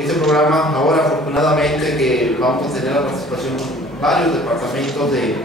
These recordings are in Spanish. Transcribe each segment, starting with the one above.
Este programa, ahora afortunadamente que vamos a tener la participación de varios departamentos de,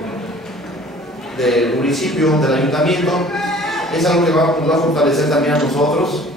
del municipio, del ayuntamiento, es algo que va, a fortalecer también a nosotros.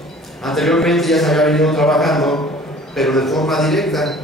Anteriormente ya se había venido trabajando, pero de forma directa,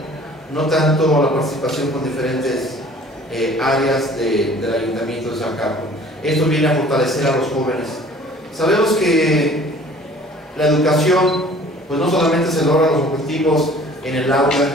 no tanto la participación con diferentes eh, áreas de, del ayuntamiento de San Carlos. Esto viene a fortalecer a los jóvenes. Sabemos que la educación, pues no solamente se logran los objetivos en el aula,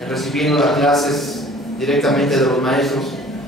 en recibiendo las clases directamente de los maestros,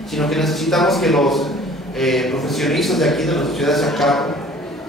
sino que necesitamos que los eh, profesionistas de aquí de nuestra ciudad de Carlos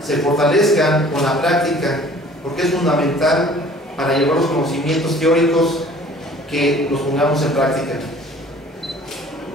se fortalezcan con la práctica, porque es fundamental para llevar los conocimientos teóricos que los pongamos en práctica.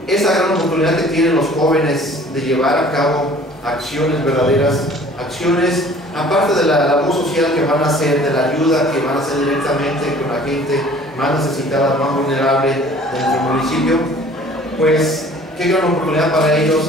Esa gran oportunidad que tienen los jóvenes de llevar a cabo acciones verdaderas, acciones aparte de la labor social que van a hacer, de la ayuda que van a hacer directamente con la gente más necesitada, más vulnerable de nuestro municipio, pues qué gran oportunidad para ellos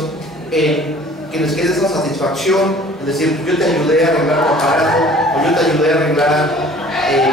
eh, que les quede esa satisfacción, es decir, yo te ayudé a arreglar tu aparato, o yo te ayudé a arreglar eh,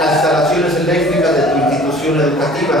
las instalaciones eléctricas de tu institución educativa,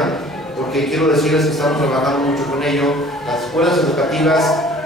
porque quiero decirles que estamos trabajando mucho con ello, las escuelas educativas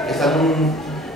están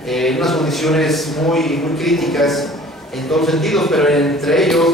eh, unas condiciones muy, muy críticas en todos sentidos, pero entre ellos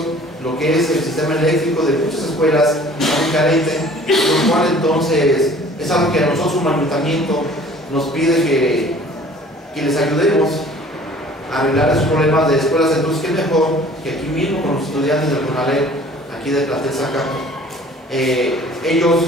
lo que es el sistema eléctrico de muchas escuelas muy carente, lo cual entonces es algo que a nosotros como ayuntamiento nos pide que, que les ayudemos a arreglar esos problemas de escuelas, entonces qué mejor que aquí mismo con los estudiantes del CONALEP, aquí de Platel Saca, eh, ellos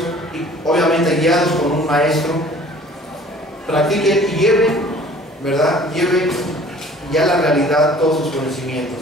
obviamente guiados por un maestro, practiquen y lleven, ¿verdad? Lleven ya la realidad todos sus conocimientos.